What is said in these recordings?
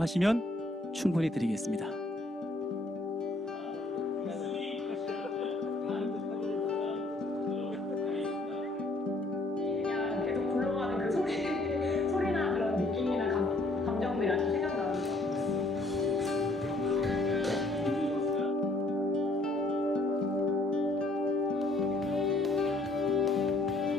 필요하시면 충분히 드리겠습니다.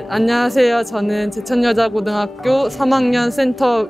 네, 안녕하세요. 저는 제천여자고등학교 3학년 센터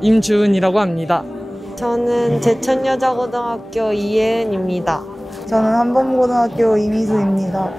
임주은이라고 합니다. 저는 제천여자고등학교 이혜은입니다. 저는 한범고등학교 이미수입니다.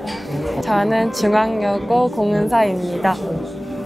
저는 중앙여고 공은사입니다.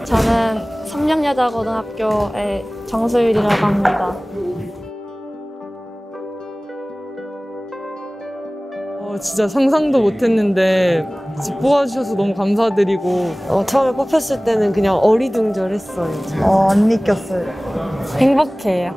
저는 삼령여자고등학교의 정소율이라고 합니다. 어, 진짜 상상도 못했는데 집 뽑아주셔서 너무 감사드리고 어, 처음에 뽑혔을 때는 그냥 어리둥절했어요. 어, 안 믿겼어요. 행복해요.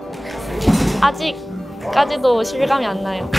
아직까지도 실감이 안 나요.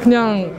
그냥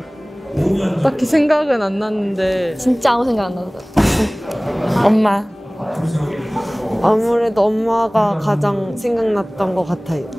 딱히 생각은 안 났는데 진짜 아무 생각 안 나요. 엄마 아무래도 엄마가 가장 생각났던 것 같아요.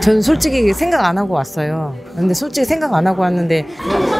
전 솔직히 생각 안 하고 왔어요. 근데 솔직히 생각 안 하고 왔는데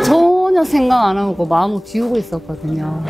전혀 생각 안 하고 마음을 비우고 있었거든요.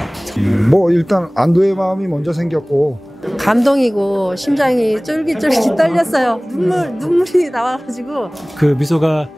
뭐 일단 안도의 마음이 먼저 생겼고 감동이고 심장이 쫄깃쫄깃 떨렸어요. 눈물 눈물이 나와가지고 그 미소가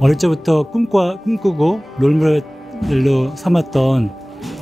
어릴 적부터 꿈꿔, 꿈꾸고 롤모델 로 삼았던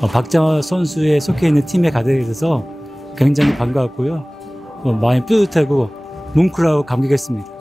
어, 박정호 선수에 속해 있는 팀에 가게 돼서 굉장히 반가웠고요. 어, 마음이 뿌듯하고 뭉클하고 감격했습니다.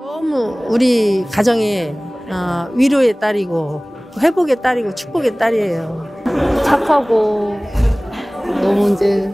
너무 우리 가정의 어, 위로의 딸이고 회복의 딸이고 축복의 딸이에요. 착하고 너무 이제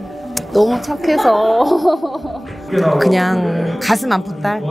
너무 착해서 그냥 가슴 아픈 딸.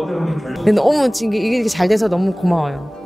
근데 너무 지금 이게 이렇게 잘 돼서 너무 고마워요.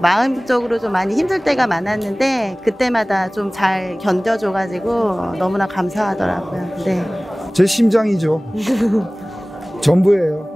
마음적으로 좀 많이 힘들 때가 많았는데 그때마다 좀 잘 견뎌줘가지고 너무나 감사하더라고요. 네. 제 심장이죠. 전부예요.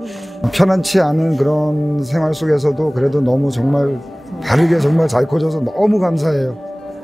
편안치 않은 그런 생활 속에서도 그래도 너무 정말 바르게 정말 잘 커져서 너무 감사해요.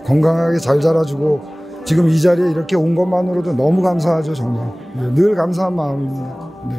건강하게 잘 자라주고 지금 이 자리에 이렇게 온 것만으로도 너무 감사하죠 정말. 네, 늘 감사한 마음입니다. 네.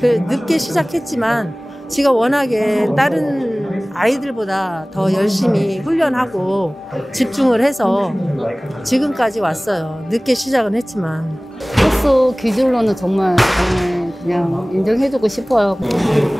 그 늦게 시작했지만 지가 워낙에 다른 아이들보다 더 열심히 훈련하고 집중을 해서 지금까지 왔어요. 늦게 시작은 했지만. 코스 기준으로는 정말 네, 그냥 인정해주고 싶어요.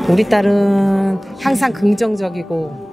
우리 딸은 항상 긍정적이고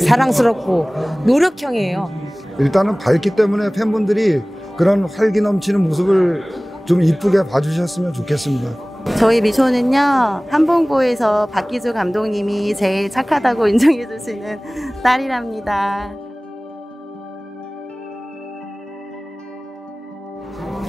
사랑스럽고 노력형이에요. 일단은 밝기 때문에 팬분들이 그런 활기 넘치는 모습을 좀 이쁘게 봐주셨으면 좋겠습니다. 저희 미소는요 한봉고에서 박기주 감독님이 제일 착하다고 인정해 주시는 딸이랍니다.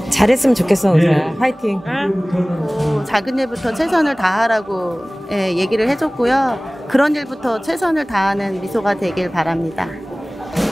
잘했으면 좋겠어, 우리야. 화이팅. 뭐 작은 일부터 최선을 다하라고 예, 얘기를 해줬고요. 그런 일부터 최선을 다하는 미소가 되길 바랍니다.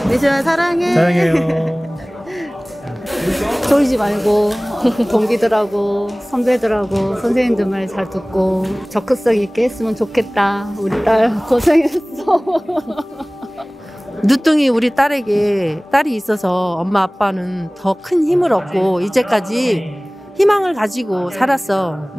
미소야 사랑해. 사랑해요. 쫄지 말고 동기들하고 선배들하고 선생님들 말 잘 듣고 적극성 있게 했으면 좋겠다. 우리 딸 고생했어. 늦둥이 우리 딸에게 딸이 있어서 엄마 아빠는 더 큰 힘을 얻고 이제까지 희망을 가지고 살았어.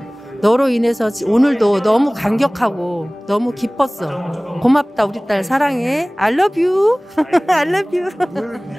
너로 인해서 지- 오늘도 너무 감격하고 너무 기뻤어. 고맙다 우리 딸 사랑해. I love you. I love you.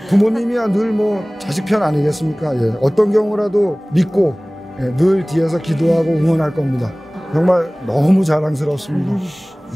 부모님이야 늘 뭐 자식 편 아니겠습니까? 예, 어떤 경우라도 믿고 예, 늘 뒤에서 기도하고 응원할 겁니다. 정말 너무 자랑스럽습니다.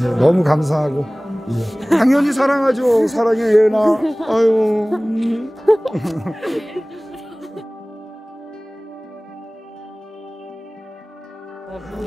예, 너무 감사하고 예. 당연히 사랑하죠. 사랑해 예나. 아유.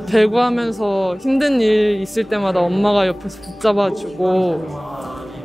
배구하면서 힘든 일 있을 때마다 엄마가 옆에서 붙잡아주고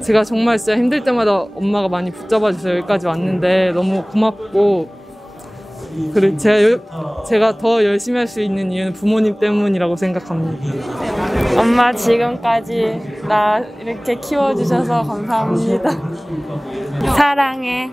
제가 정말 진짜 힘들 때마다 엄마가 많이 붙잡아줘서 여기까지 왔는데 너무 고맙고 그리고 제가, 여- 제가 더 열심히 할 수 있는 이유는 부모님 때문이라고 생각합니다. 엄마 지금까지 나 이렇게 키워주셔서 감사합니다. 사랑해.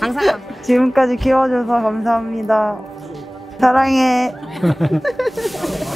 항상 지금까지 키워줘서 감사합니다. 사랑해.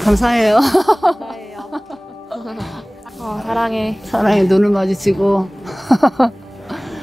감사해요. 어, 사랑해. 사랑해 눈을 마주치고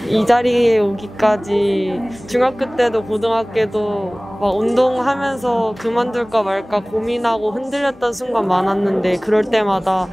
이 자리에 오기까지 중학교 때도 고등학교도 막 운동하면서 그만둘까 말까 고민하고 흔들렸던 순간 많았는데 그럴 때마다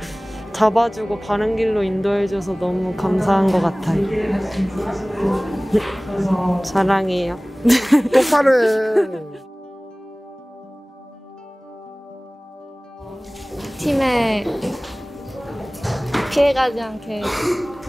잡아주고 바른 길로 인도해줘서 너무 감사한 것 같아요. 사랑해요. 똑바로 팀에 피해가지 않게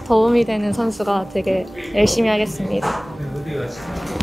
도움이 되는 선수가 되게 열심히 하겠습니다.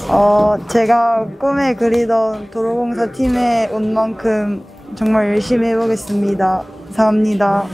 어, 제가 꿈에 그리던 도로공사 팀에 온 만큼 정말 열심히 해보겠습니다. 감사합니다.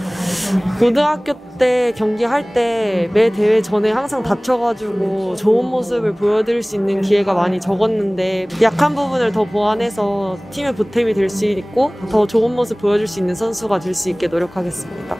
고등학교 때 경기할 때 매 대회 전에 항상 다쳐가지고 좋은 모습을 보여드릴 수 있는 기회가 많이 적었는데 약한 부분을 더 보완해서 팀의 보탬이 될 수 있고 더 좋은 모습 보여줄 수 있는 선수가 될 수 있게 노력하겠습니다.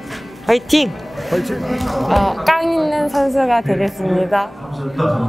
화이팅! 어, 깡 있는 선수가 되겠습니다.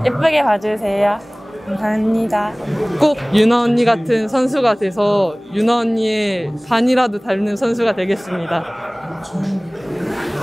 예쁘게 봐주세요. 감사합니다. 꼭 유나 언니 같은 선수가 돼서 유나 언니의 반이라도 닮는 선수가 되겠습니다.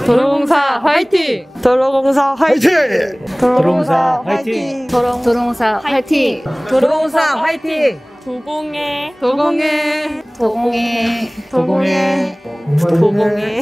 도로공사 화이팅! 도로공사 화이팅! 도로공사 화이팅! 도롱사 화이팅. 도로공사 화이팅! 도공해. 도공해! 도공해. 도공해. 도공해.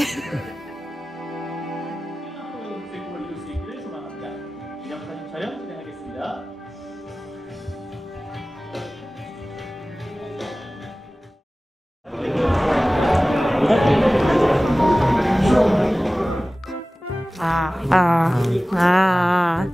아, 아, 아.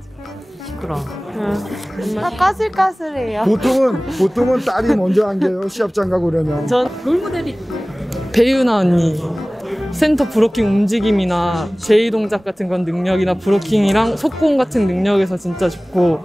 시끄러. 아, 까슬까슬해요. 보통은 보통은 딸이 먼저 안겨요. 시합장 가고 그러면. 전 배유나 언니 센터 브로킹 움직임이나 제이 동작 같은 건 능력이나 브로킹이랑 속공 같은 능력에서 진짜 좋고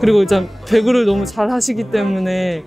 그리고 일단 배구를 너무 잘 하시기 때문에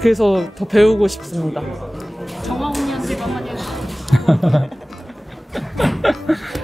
그래서 더 배우고 싶습니다.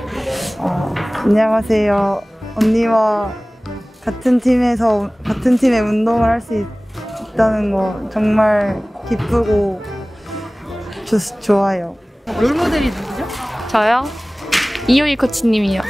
안녕하세요. 언니와 같은 팀에서 같은 팀에 운동을 할 수 있다는 거 정말 기쁘고 좋, 좋아요. 롤모델이 누구죠? 저요? 이효희 코치님이요.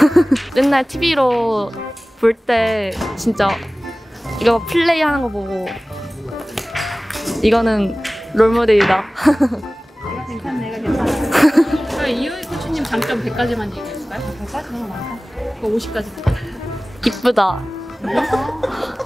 맨날 TV로 볼 때 진짜 이거 플레이 하는 거 보고 이거는 롤모델이다. 괜찮네, 내가 괜찮아. 이효희 코치님 장점 100가지만 얘기해 줄까요? 100가지 너무 많다. 그거 50가지. 이쁘다.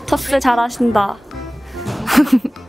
토스 잘하신다.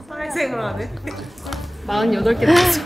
사회생활 하네. 48개 됐어.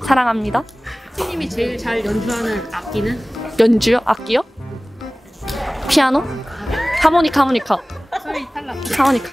사랑합니다. 코치님이 제일 잘 연주하는 악기는? 연주요? 악기요? 피아노? 하모니카 하모니카. 소리 탈락. 하모니카.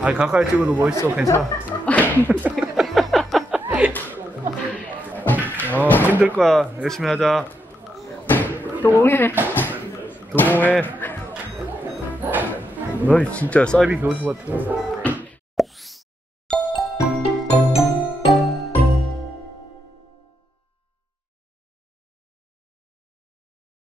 아 가까이 찍어도 멋있어. 괜찮아. 어 힘들 거야. 열심히 하자. 도공해. 도공해. 너 진짜 사이비 교수 같아